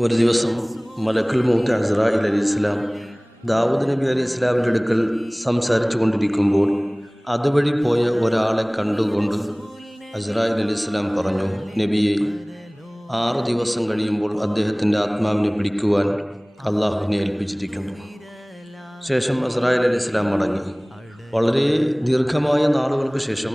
ഒരു ദിവസം മലക്കുൽ മൗത്ത് അസ്രായിൽ അലി ഇസ്ലാം ദാവൂദ് നബി അലി ഇസ്ലാമിന്റെ അടുക്കൽ സംസാരിച്ചു കൊണ്ടിരിക്കുമ്പോൾ അതുവഴി പോയ ഒരാളെ കണ്ടുകൊണ്ട് അസ്രായിൽ അലി ഇസ്ലാം പറഞ്ഞു നബിയെ ആറ് ദിവസം കഴിയുമ്പോൾ അദ്ദേഹത്തിന്റെ ആത്മാവിനെ പിടിക്കുവാൻ അള്ളാഹുവിനെ ഏൽപ്പിച്ചിരിക്കുന്നു. ശേഷം അസ്രായിൽ അലി ഇസ്ലാം മടങ്ങി. വളരെ ദീർഘമായ നാളുകൾക്ക് ശേഷം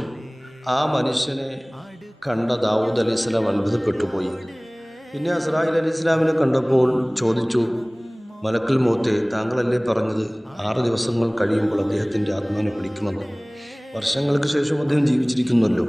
ആ മനുഷ്യനെ കണ്ട ദാവൂദ് അലി ഇസ്ലാം അത്ഭുതപ്പെട്ടു പോയി പിന്നെ അസ്രായിൽ അലി ഇസ്ലാമിനെ കണ്ടപ്പോൾ ചോദിച്ചു മലക്കൽ മോത്തെ താങ്കളല്ലേ പറഞ്ഞത് ആറ് ദിവസങ്ങൾ കഴിയുമ്പോൾ അദ്ദേഹത്തിന്റെ ആത്മാവിനെ പിടിക്കുമെന്ന്? വർഷങ്ങൾക്ക് ശേഷം അദ്ദേഹം ജീവിച്ചിരിക്കുന്നല്ലോ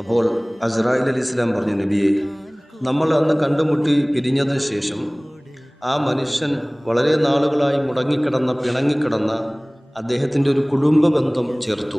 അപ്പോൾ അസ്രായിൽ അലി ഇസ്ലാം പറഞ്ഞു നബിയെ നമ്മൾ അന്ന് കണ്ടുമുട്ടി പിരിഞ്ഞതിന് ശേഷം ആ മനുഷ്യൻ വളരെ നാളുകളായി മുടങ്ങിക്കിടന്ന പിണങ്ങിക്കിടന്ന അദ്ദേഹത്തിന്റെ ഒരു കുടുംബ ബന്ധം ചേർത്തു.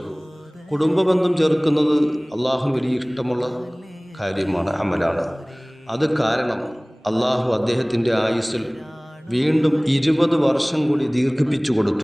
കുടുംബ ബന്ധം ചേർക്കുന്നത് അള്ളാഹു വലിയ ഇഷ്ടമുള്ള കാര്യമാണ് അമലാണ്. അത് കാരണം അള്ളാഹു അദ്ദേഹത്തിന്റെ ആയുസ്സിൽ വീണ്ടും ഇരുപത് വർഷം കൂടി ദീർഘിപ്പിച്ചു കൊടുത്തു.